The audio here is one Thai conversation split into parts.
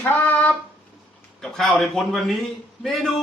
วัสดีครับ กับข้าวในพลวันนี้ เมนู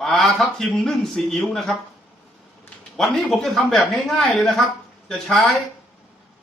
ปลาทับทิมนึ่งซีอิ๊วนะครับ วันนี้ผมจะทำแบบง่ายๆเลยนะครับ จะใช้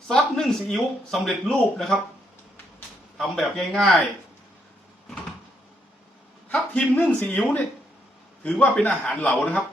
ซอสนึ่งซีอิ๊วสำเร็จรูปนะครับทำแบบง่ายๆ ทับทิมนึ่งซีอิ๊วเนี่ยถือว่าเป็นอาหารเหลานะครับ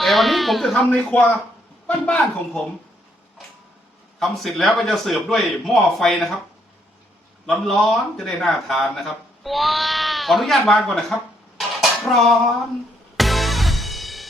แต่วันนี้ผมจะทำในครัวบ้านๆของผมทำเสร็จแล้วก็จะเสิร์ฟด้วยหม้อไฟนะครับ ร้อนๆจะได้น่าทานนะครับขออนุญาตวางก่อนนะครับ ร้อน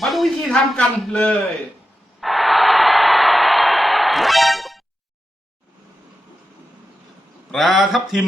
มาดูวิธีทำกันเลย ปลาทับทิม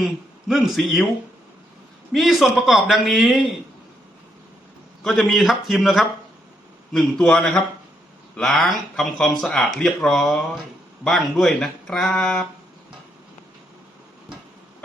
นึ่งซีอิ๊วมีส่วนประกอบดังนี้ ก็จะมีทับทิมนะครับหนึ่งตัวนะครับ ล้างทำความสะอาดเรียบร้อย บ้างด้วยนะครับ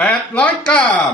แปดร้อยกรัม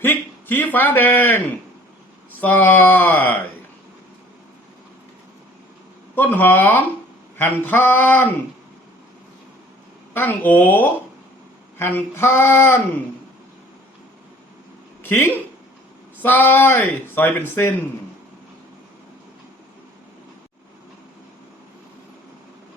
พริกขี้ฟ้าแดง ซอย ต้นหอม หั่นท่านตั้งโอ หั่นท่านขิง ซอย ซอยเป็นเส้น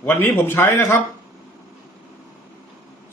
วันนี้ผมใช้นะครับ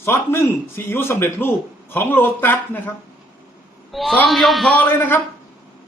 ซอสนึ่งซีอิ๊วสำเร็จรูปของโลตัสนะครับซองเดียวพอเลยนะครับ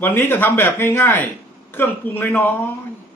วันนี้จะทำแบบง่ายๆ เครื่องปรุงน้อยๆ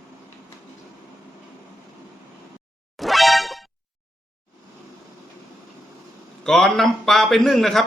ก่อนนำปลาไปนึ่งนะครับ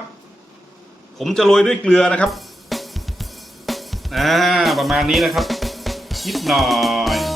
ผมจะโรยด้วยเกลือนะครับ อ่า ประมาณนี้นะครับนิดหน่อย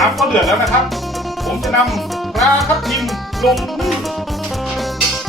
น้ำก็เดือดแล้วนะครับ ผมจะนำปลาทับทิมลงนึ่ง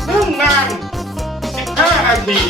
นึ่งนาน 15 นาที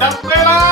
จับเวลา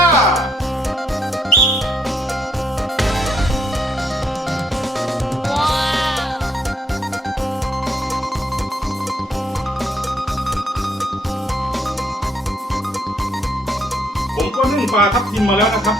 นึ่งปลาทับทิมมาแล้วนะครับ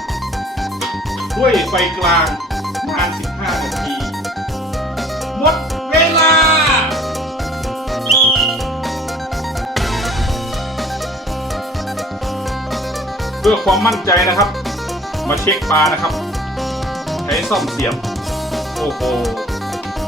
ด้วยไฟกลางนาน 15 นาที หมดเวลา เพื่อความมั่นใจนะครับ มาเช็คปลานะครับ ใช้ซ่อมเสียบ โอ้โห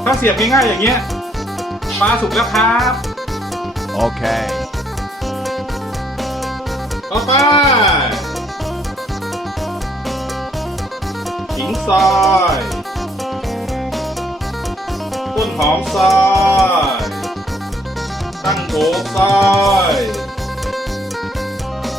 ถ้าเสียบง่ายๆอย่างเงี้ยปลาสุกแล้วครับ Okay. ต่อไป ซอยต้นหอมซอยตั้งโอซอย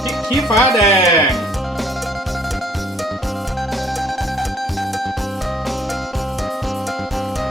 พริกขี้ฟ้าแดง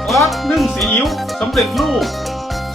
ซอสนึ่งซีอิ๊วสำเร็จรูป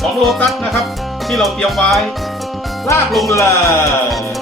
ของโลตัสนะครับ ที่เราเตรียมไว้ ลากลงเลย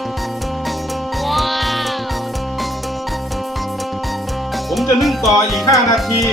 ผมจะนึ่งต่ออีก 5 นาที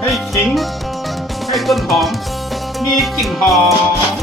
ให้ขิง ให้ต้นหอม มีกลิ่นหอ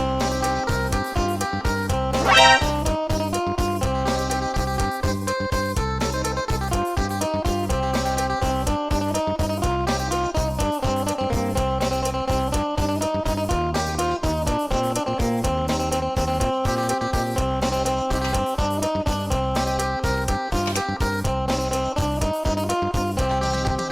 ม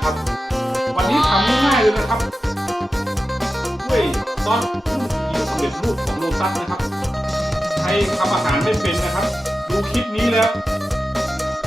นะครับ วันนี้ทำง่ายๆเลยนะครับด้วยซอสนึ่งซีอิ๊วสำเร็จรูปของโลตัสนะครับ ใครทำอาหารไม่เป็นนะครับ ดูคลิปนี้แล้ว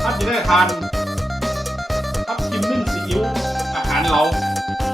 ท่านจะได้ทานทับทิมนึ่งซีอิ๊วอาหารเรา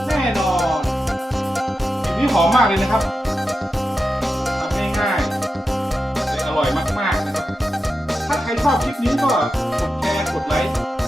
แน่นอนกลิ่นนี้หอมมากเลยนะครับทำง่ายๆแต่อร่อยมากๆนะครับ ถ้าใครชอบคลิปนี้ก็กดแชร์กดไลค์